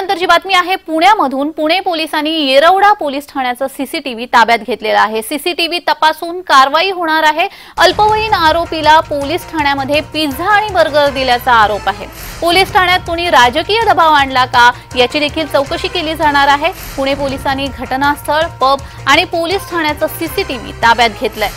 नंतरची बातमी आहे पुण्यामधून पुणे पोलिसांनी येरवडा पोलीस ठाण्याचं सीसीटीव्ही ताब्यात घेतलेलं आहे. सीसीटीव्ही तपासून कारवाई होणार आहे. अल्पवयीन आरोपीला पोलीस ठाण्यामध्ये पिझ्झा आणि बर्गर दिल्याचा आरोप आहे. पोलीस ठाण्यात कुणी राजकीय दबाव आणला का याची देखील चौकशी केली जाणार आहे. पुणे पोलिसांनी घटनास्थळ पब आणि पोलीस ठाण्याचं सीसीटीव्ही ताब्यात घेतलंय.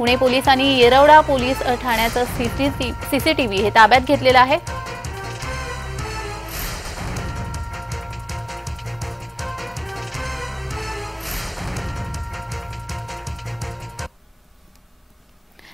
पुणे पोलिसांनी येरवडा पोलीस ठाण्याचं सीसीटीव्ही हे ताब्यात घेतलेलं आहे.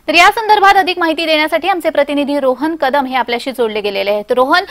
तर या संदर्भात अधिक माहिती देण्यासाठी आमचे प्रतिनिधी रोहन कदम हे आपल्याशी जोडले गेलेले आहेत. रोहन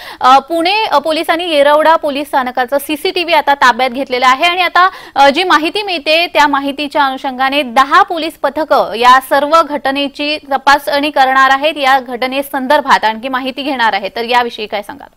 पुणे पोलिसांनी येरवडा पोलीस स्थानकाचं सीसीटीव्ही आता ताब्यात घेतलेलं आहे आणि आता जी माहिती मिळते त्या माहितीच्या अनुषंगाने दहा पोलीस पथकं या सर्व घटनेची तपासणी करणार आहेत. या घटनेसंदर्भात आणखी माहिती घेणार आहेत. तर याविषयी काय सांगाल?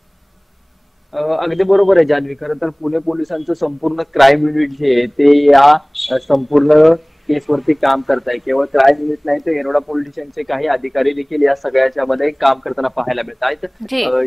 अगदी बरोबर आहे जान्हवी. खरं तर पुणे पोलिसांचं संपूर्ण क्राईम युनिट जे आहे ते या संपूर्ण केसवरती काम करत आहे केवळ क्राईम युनिट नाही तर येरवडा पोलीस स्टेशनचे काही अधिकारी देखील या सगळ्याच्या मध्ये काम करताना पाहायला मिळत आहेत.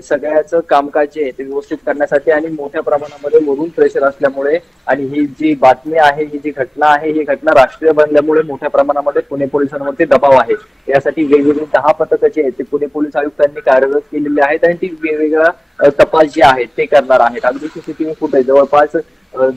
सगळ्याचं कामकाज जे आहे ते व्यवस्थित करण्यासाठी आणि मोठ्या प्रमाणामध्ये वरून प्रेशर असल्यामुळे आणि ही जी बातमी आहे ही जी घटना आहे ही घटना राष्ट्रीय बनल्यामुळे मोठ्या प्रमाणामध्ये पुणे पोलिसांवरती दबाव आहे. यासाठी वेगवेगळी दहा पथकं जी आहेत ते पुणे पोलीस आयुक्तांनी कार्यरत केलेली आहेत आणि ती वेगवेगळ्या तपास जे आहेत ते करणार आहेत. अगदी सीसीटीव्ही फुटेज जवळपास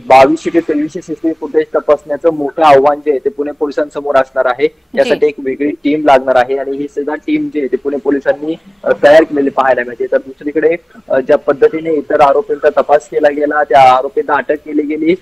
बावीसशे ते तेवीसशे सीसीटीव्ही फुटेज तपासण्याचं मोठं आव्हान जे आहे ते पुणे पोलिसांसमोर असणार आहे. यासाठी एक वेगळी टीम लागणार आहे आणि ही सुद्धा टीम जी आहे ते पुणे पोलिसांनी तयार केलेली पाहायला मिळते. तर दुसरीकडे ज्या पद्धतीने इतर आरोपींचा तपास केला गेला त्या आरोपींना अटक केली गेली.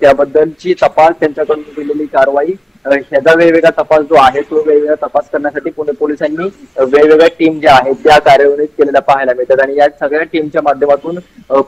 त्याबद्दलची तपास त्यांच्याकडून केलेली कारवाई ह्याचा वेगवेगळा तपास जो आहे तो वेगवेगळा तपास करण्यासाठी पुणे पोलिसांनी वेगवेगळ्या टीम ज्या आहेत त्या कार्यान्वित केलेल्या पाहायला मिळतात. आणि या सगळ्या टीमच्या माध्यमातून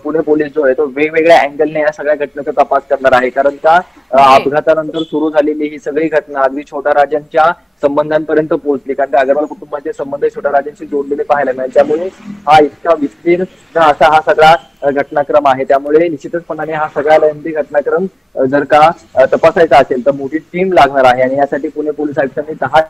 पुणे पोलीस जो आहे तो वेगवेगळ्या अँगलने या सगळ्या घटनेचा तपास करणार आहे. कारण का अपघातानंतर सुरू झालेली ही सगळी घटना अगदी छोट्या राजांच्या संबंधांपर्यंत पोहोचली. कारण त्या अगरवाल कुटुंबाचे संबंध छोट्या राजांशी जोडलेले पाहायला मिळेल. त्यामुळे हा इतका विस्तीर्ण असा हा सगळा घटनाक्रम आहे. त्यामुळे निश्चितचपणाने हा सगळा लंबी घटनाक्रम जर का तपासायचा असेल तर मोठी टीम लागणार आहे. आणि यासाठी पुणे पोलीस आयुक्तांनी दहा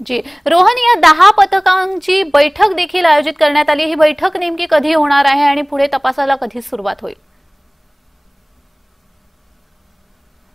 जी. रोहन या दहा पथकांची बैठक देखील आयोजित करण्यात आली. ही बैठक नेमकी कधी होणार आहे आणि पुढे तपासाला कधी सुरुवात होईल?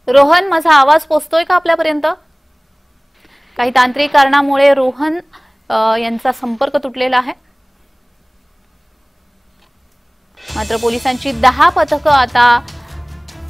रोहन माझा आवाज पोचतोय का आपल्यापर्यंत? काही तांत्रिक कारणामुळे रोहन यांचा संपर्क तुटलेला आहे. मात्र पोलिसांची दहा पथकं आता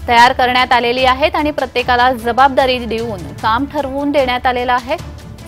तयार करण्यात आलेली आहेत आणि प्रत्येकाला जबाबदारी देऊन काम ठरवून देण्यात आलेलं आहे.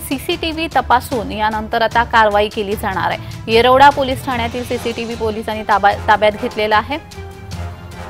सीसीटीव्ही तपासून यानंतर आता कारवाई केली जाणार आहे. येरवडा पोलीस ठाण्यातील सीसीटीव्ही पोलिसांनी ताबा ताब्यात घेतलेला आहे.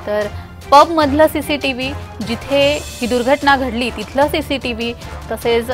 तर पबमधलं सी सी टी व्ही जिथे ही दुर्घटना घडली तिथलं सी सी टी व्ही तसेच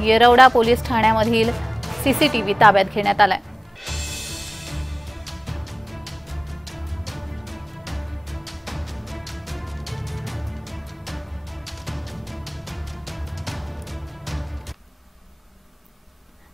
येरवडा पोलीस ठाण्यामधील सी सी टी व्ही ताब्यात घेण्यात आला आहे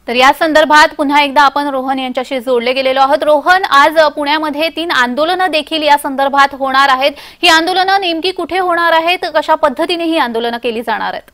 तर या संदर्भात पुन्हा एकदा आपण रोहन यांच्याशी जोडले गेलेलो आहोत. रोहन आज पुण्यामध्ये तीन आंदोलनं देखील या संदर्भात होणार आहेत. ही आंदोलनं नेमकी कुठे होणार आहेत? कशा पद्धतीने ही आंदोलनं केली जाणार आहेत?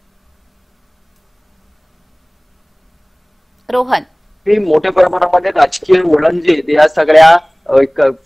रोहन. मोठ्या प्रमाणामध्ये राजकीय वळण जे या सगळ्या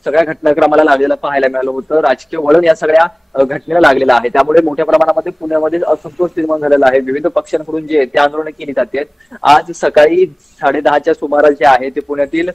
सगळ्या घटनाक्रमाला लागलेलं पाहायला मिळालं होतं. राजकीय वळण या सगळ्या घटनेला लागलेलं आहे. त्यामुळे मोठ्या प्रमाणामध्ये पुण्यामध्ये असंतोष निर्माण झालेला आहे. विविध पक्षांकडून जे ते आंदोलन केली जाते. आज सकाळी साडेदहाच्या सुमारास जे आहे ते पुण्यातील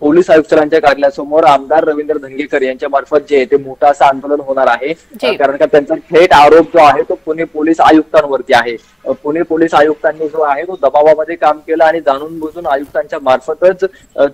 पोलीस आयुक्तांच्या कार्यालयासमोर आमदार रवींद्र धंगेकर यांच्या मार्फत जे आहे ते मोठं असं आंदोलन होणार आहे. कारण का त्यांचा थेट आरोप जो आहे तो पुणे पोलीस आयुक्तांवरती आहे. पुणे पोलीस आयुक्तांनी जो आहे तो दबावामध्ये काम केलं आणि जाणून बुजून आयुक्तांच्या मार्फतच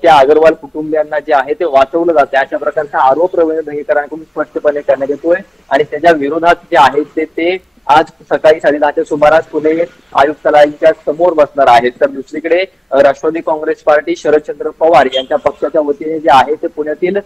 त्या अग्रवाल कुटुंबियांना जे आहे ते वाचवलं जाते. अशा प्रकारचा आरोप रवींद्र दंगेकरांकडून स्पष्टपणे करण्यात येतोय. आणि त्याच्या विरोधात जे आहे ते ते आज सकाळी साडेदहाच्या सुमारास पुणे आयुक्तालयाच्या समोर बसणार आहेत. तर दुसरीकडे राष्ट्रवादी काँग्रेस पार्टी शरदचंद्र पवार यांच्या पक्षाच्या वतीने जे आहे ते पुण्यातील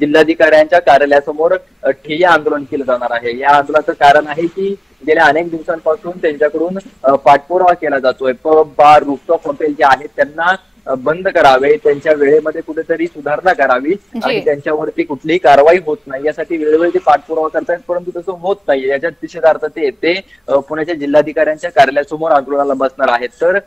जिल्हाधिकाऱ्यांच्या कार्यालयासमोर ठिय्या आंदोलन केलं जाणार आहे. या आंदोलनाचं कारण आहे की गेल्या अनेक दिवसांपासून त्यांच्याकडून पाठपुरावा केला जातोय. पब बार रूफटॉप हॉटेल जे आहेत त्यांना बंद करावे त्यांच्या वेळेमध्ये कुठेतरी सुधारणा करावी आणि त्यांच्यावरती कुठलीही कारवाई होत नाही. यासाठी वेळोवेळी ते पाठपुरावा करतायत परंतु तसं होत नाही. याच्या निषेधार्थ ते ते अ, पुण्याच्या जिल्हाधिकाऱ्यांच्या कार्यालयासमोर आंदोलनाला बसणार आहेत. तर.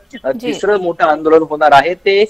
तिसरं मोठं आंदोलन होणार आहे ते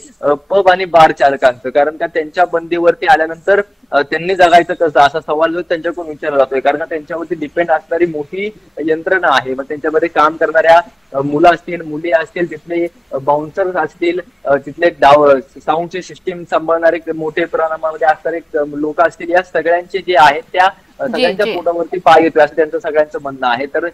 पब आणि बार चालकांचं. कारण का त्यांच्या बंदीवरती आल्यानंतर त्यांनी जगायचं कसं? असा सवाल जो त्यांच्याकडून विचारला जातोय. कारण का त्यांच्यावरती डिपेंड असणारी मोठी यंत्रणा आहे. मग त्यांच्यामध्ये काम करणाऱ्या मुलं असतील मुली असतील तिथले बाउन्सर्स असतील अ, तिथले डाव साऊंडचे सिस्टीम सांभाळणारे मोठे प्रमाणामध्ये असणारे लोक असतील. या सगळ्यांचे जे आहेत त्या सगळ्यांच्या. पोटावरती पाय येतोय असं त्यांचं सगळ्यांचं म्हणणं आहे. तर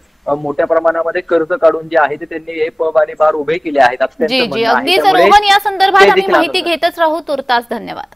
मोठ्या प्रमाणामध्ये कर्ज काढून जे आहे ते त्यांनी हे पब आणि बार उभे केले आहेत असं त्यांचं म्हणणं आहे. या संदर्भात आम्ही माहिती घेतच राहू. तुर्तास धन्यवाद.